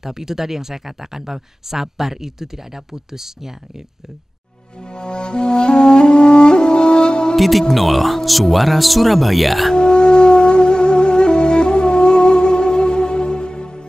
Tapi itu tadi yang saya katakan bahwa sabar itu tidak ada putusnya gitu. Titik nol, suara Surabaya.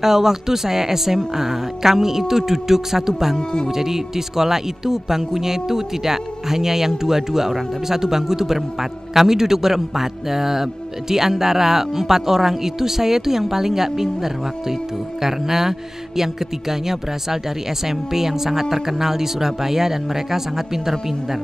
Uh, waktu saya SMA, kami itu duduk satu bangku. Jadi di sekolah itu bangkunya itu tidak hanya yang dua-dua orang, tapi satu bangku itu berempat. Kami duduk berempat. Uh, di antara empat orang itu saya itu yang paling nggak pinter waktu itu, karena yang ketiganya berasal dari SMP yang sangat terkenal di Surabaya dan mereka sangat pinter-pinter.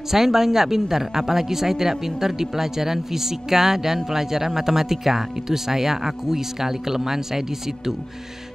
Saya yang paling nggak pinter, apalagi saya tidak pinter di pelajaran fisika dan pelajaran matematika. Itu saya akui sekali kelemahan saya di situ.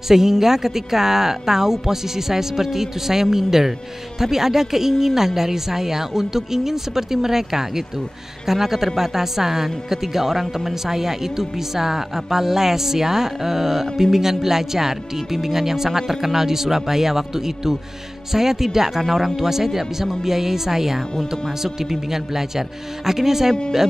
Sehingga ketika tahu posisi saya seperti itu saya minder. Tapi ada keinginan dari saya untuk ingin seperti mereka gitu. Karena keterbatasan ketiga orang teman saya itu bisa apa les ya e, bimbingan belajar di bimbingan yang sangat terkenal di Surabaya waktu itu. Saya tidak karena orang tua saya tidak bisa membiayai saya untuk masuk di bimbingan belajar. Akhirnya saya eh,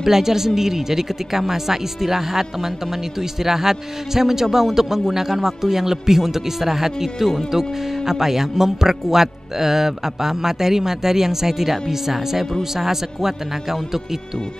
belajar sendiri. Jadi ketika masa istirahat teman-teman itu istirahat, saya mencoba untuk menggunakan waktu yang lebih untuk istirahat itu untuk apa ya memperkuat uh, apa materi-materi yang saya tidak bisa. Saya berusaha sekuat tenaga untuk itu.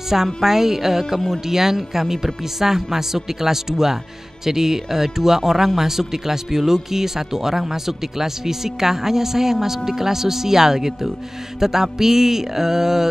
Sampai uh, kemudian kami berpisah masuk di kelas 2 jadi e, dua orang masuk di kelas biologi, satu orang masuk di kelas fisika, hanya saya yang masuk di kelas sosial gitu. Tetapi e,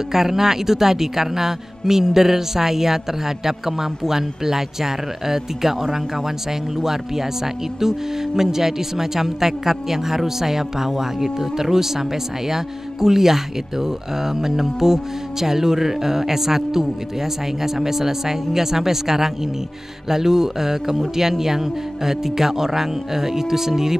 karena itu tadi, karena minder saya terhadap kemampuan belajar e, tiga orang kawan saya yang luar biasa itu menjadi semacam tekad yang harus saya bawa gitu. Terus sampai saya kuliah itu e, menempuh jalur e, S1 gitu ya, sehingga sampai selesai hingga sampai sekarang ini. Lalu e, kemudian kemudian yang uh, tiga orang uh, itu sendiri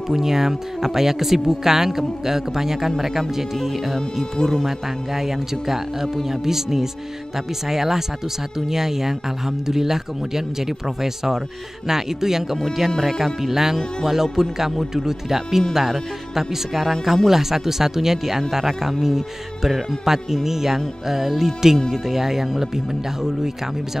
punya apa ya kesibukan ke, uh, kebanyakan mereka menjadi um, ibu rumah tangga yang juga uh, punya bisnis. Tapi sayalah satu-satunya yang alhamdulillah kemudian menjadi profesor. Nah itu yang kemudian mereka bilang walaupun kamu dulu tidak pintar tapi sekarang kamulah satu-satunya di antara kami berempat ini yang uh, leading gitu ya yang lebih mendahului kami bisa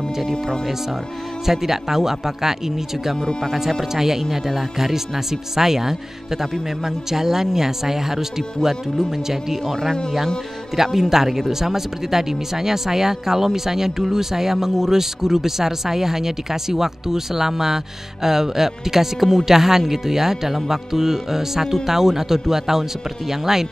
menjadi profesor. Saya tidak tahu apakah ini juga merupakan saya percaya ini adalah garis nasib saya, tetapi memang jalannya saya harus dibuat dulu menjadi orang yang tidak pintar gitu. Sama seperti tadi, misalnya saya kalau misalnya dulu saya mengurus guru besar saya hanya dikasih waktu selama uh, uh, dikasih kemudahan gitu ya dalam waktu uh, satu tahun atau dua tahun seperti yang lain,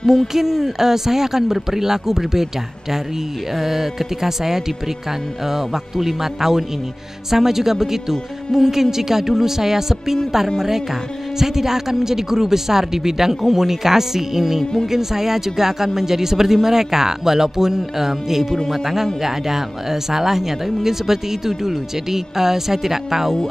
mungkin uh, saya akan berperilaku berbeda dari uh, ketika saya diberikan uh, waktu lima tahun ini. Sama juga begitu, mungkin jika dulu saya sepintar mereka saya tidak akan menjadi guru besar di bidang komunikasi ini. Mungkin saya juga akan menjadi seperti mereka, walaupun um, ya ibu rumah tangga nggak ada uh, salahnya, tapi mungkin seperti itu dulu. Jadi uh, saya tidak tahu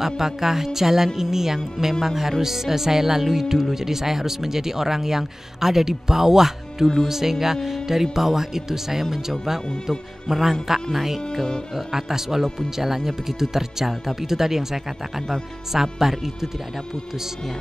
apakah jalan ini yang memang harus uh, saya lalui dulu. Jadi saya harus menjadi orang yang ada di bawah dulu sehingga dari bawah itu saya mencoba untuk merangkak naik ke uh, atas walaupun jalannya begitu terjal tapi itu tadi yang saya katakan bahwa sabar itu tidak ada putusnya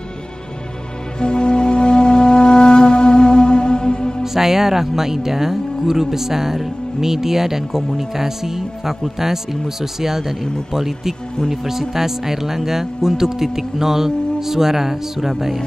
saya Rahma Ida, guru besar Media dan Komunikasi Fakultas Ilmu Sosial dan Ilmu Politik Universitas Airlangga untuk titik nol Suara Surabaya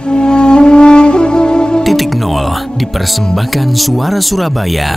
dipersembahkan Suara Surabaya.